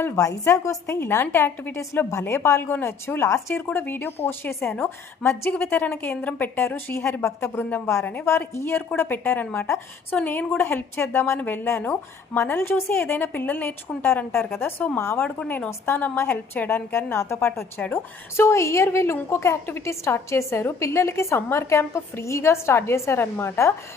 వాళ్ళు వైజాగ్ వస్తే ఇలాంటి యాక్టివిటీస్లో భలే పాల్గొనొచ్చు. లాస్ట్ ఇయర్ కూడా వీడియో పోస్ట్ చేశాను. మజ్జిగ వితరణ కేంద్రం పెట్టారు శ్రీహరి భక్త బృందం వారని. వారు ఈ ఇయర్ కూడా పెట్టారనమాట. సో నేను కూడా హెల్ప్ చేద్దామని వెళ్ళాను. మనల్ని చూసి ఏదైనా పిల్లలు నేర్చుకుంటారంటారు కదా సో మావాడు కూడా నేను వస్తానమ్మా హెల్ప్ చేయడానికి అని నాతో పాటు వచ్చాడు. సో ఈ ఇయర్ వీళ్ళు ఇంకొక యాక్టివిటీ స్టార్ట్ చేశారు. పిల్లలకి సమ్మర్ క్యాంప్ ఫ్రీగా స్టార్ట్ చేశారనమాట.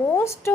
మోస్ట్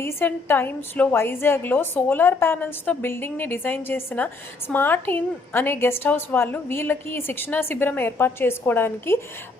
రీసెంట్ టైమ్స్లో వైజాగ్లో సోలార్ ప్యానల్స్తో బిల్డింగ్ని డిజైన్ చేసిన స్మార్ట్ ఇన్ అనే గెస్ట్ హౌస్ వాళ్ళు వీళ్ళకి ఈ శిక్షణా శిబిరం ఏర్పాటు చేసుకోవడానికి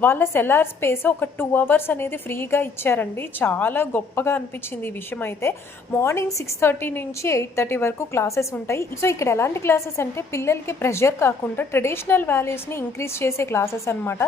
వాళ్ళ సెల్లార్ స్పేస్ ఒక టూ అవర్స్ అనేది ఫ్రీగా ఇచ్చారండి. చాలా గొప్పగా అనిపించింది ఈ విషయం అయితే. మార్నింగ్ సిక్స్ థర్టీ నుంచి ఎయిట్ థర్టీ వరకు క్లాసెస్ ఉంటాయి. సో ఇక్కడ ఎలాంటి క్లాసెస్ అంటే పిల్లలకి ప్రెషర్ కాకుండా ట్రెడిషనల్ వాల్యూస్ని ఇంక్రీజ్ చేసే క్లాసెస్ అన్నమాట.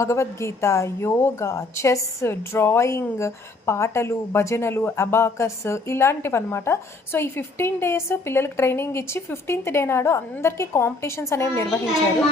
భగవద్గీత యోగా చెస్ డ్రాయింగ్ పాటలు భజనలు అబాకస్ ఇలాంటివి అనమాట సో ఈ ఫిఫ్టీన్ డేస్ పిల్లలకి ట్రైనింగ్ ఇచ్చి ఫిఫ్టీన్త్ డే నాడు అందరికీ కాంపిటీషన్స్ అనేవి నిర్వహించారు.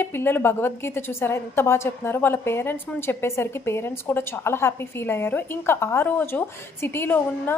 ఫిఫ్టీన్ పిల్లలు భగవద్గీత చూసారా? ఎంత బాగా చెప్తున్నారో. వాళ్ళ పేరెంట్స్ ముందు చెప్పేసరికి పేరెంట్స్ కూడా చాలా హ్యాపీ ఫీల్ అయ్యారు. ఇంకా ఆ రోజు సిటీలో ఉన్న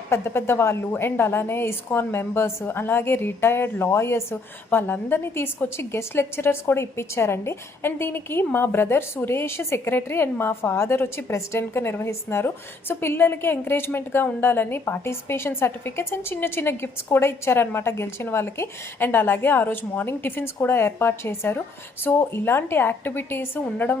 పెద్ద పెద్ద వాళ్ళు అండ్ అలానే ఇస్కాన్ మెంబర్స్ అలాగే రిటైర్డ్ లాయర్స్ వాళ్ళందరినీ తీసుకొచ్చి గెస్ట్ లెక్చరర్స్ కూడా ఇప్పించారండి. అండ్ దీనికి మా బ్రదర్ సురేష్ సెక్రటరీ అండ్ మా ఫాదర్ వచ్చి ప్రెసిడెంట్గా నిర్వహిస్తున్నారు. సో పిల్లలకి ఎంకరేజ్మెంట్గా ఉండాలని పార్టిసిపేషన్ సర్టిఫికేట్స్ అండ్ చిన్న చిన్న గిఫ్ట్స్ కూడా ఇచ్చారనమాట గెలిచిన వాళ్ళకి. అండ్ అలాగే ఆ రోజు మార్నింగ్ టిఫిన్స్ కూడా ఏర్పాటు చేశారు. సో ఇలాంటి యాక్టివిటీస్ ఉండడం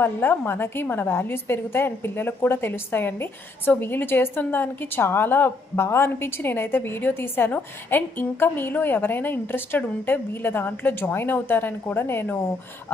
వల్ల మనకి మన వాల్యూస్ పెరుగుతాయి అండ్ పిల్లలకు కూడా తెలుస్తాయండి. సో వీళ్ళు చేస్తున్న దానికి చాలా బాగా అనిపించి నేనైతే వీడియో తీశాను. అండ్ ఇంకా మీలో ఎవరైనా ఇంట్రెస్టెడ్ ఉంటే వీళ్ళ దాంట్లో జాయిన్ అవుతారని కూడా నేను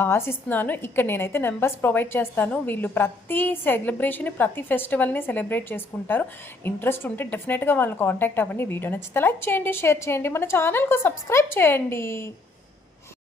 ఆశిస్తున్నాను. ఇక్కడ నేనైతే నెంబర్స్ ప్రొవైడ్ చేస్తాను. వీళ్ళు ప్రతి సెలబ్రేషన్ ప్రతి ఫెస్టివల్ని సెలబ్రేట్ చేసుకుంటారు. ఇంట్రెస్ట్ ఉంటే డెఫినెట్గా వాళ్ళని కాంటాక్ట్ అవ్వండి. వీడియో నచ్చితే లైక్ చేయండి షేర్ చేయండి. మన ఛానల్కు సబ్స్క్రైబ్ చేయండి.